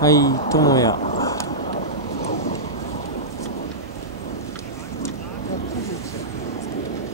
はい友也。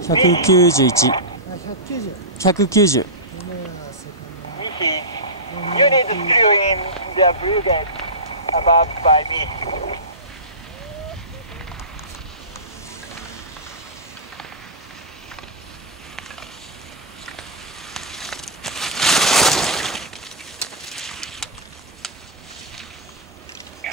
191190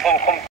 控控